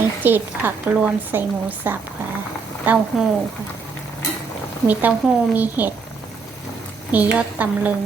งจืดผักรวมใส่หมูสับค่ะ เต้าหู้ค่ะ มีเต้าหู้มีเห็ด มียอดตำลึง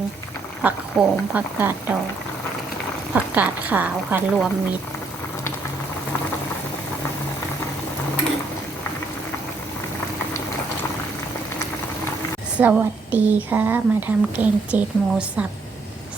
ผักโขมผักกาดดอกผักกาดขาวค่ะ รวมมิตรสวัสดีค่ะ มาทำแกงจืดหมูสับ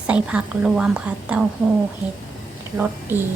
ใส่ผักรวมค่ะ เต้าหู้เห็ดรสดี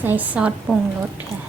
ใส่ซอสปรุงรสค่ะ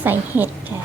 ใส่เห็ดค่ะ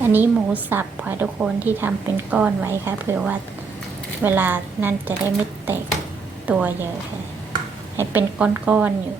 อันนี้หมูสับค่ะทุกคนที่ทำเป็นก้อนไว้ค่ะเผื่อว่าเวลานั่นจะได้ไม่แตกตัวเยอะค่ะ ให้เป็นก้อนๆอยู่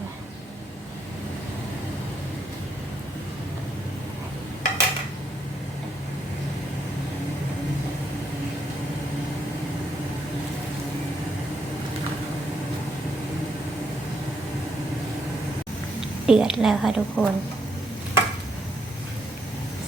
เดือดแล้วค่ะทุกคน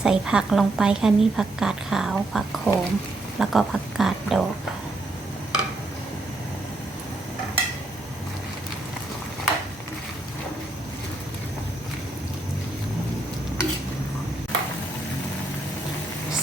ใส่ผักลงไปค่ะมีผักกาดขาว ผักโขม แล้วก็ผักกาดดอก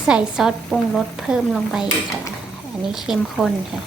ใส่ซอสปรุงรสเพิ่มลงไปอีกค่ะ อันนี้เข้มข้นค่ะ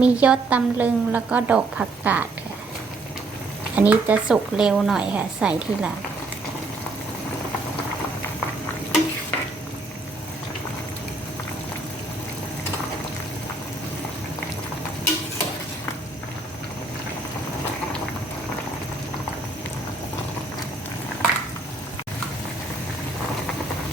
มียอดตำลึงแล้วก็ดอกผักกาดค่ะ อันนี้จะสุกเร็วหน่อยค่ะ ใส่ทีหลัง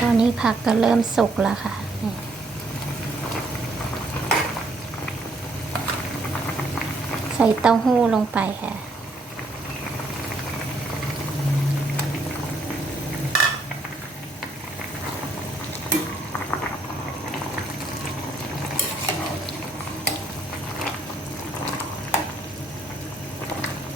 ตอนนี้ผักก็เริ่มสุกแล้วค่ะนี่ ใส่เต้าหู้ลงไปค่ะ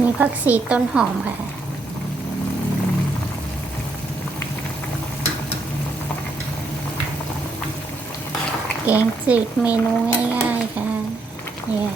มีผักชีต้นหอมค่ะ แกงจืดเมนูง่ายๆค่ะเนี่ย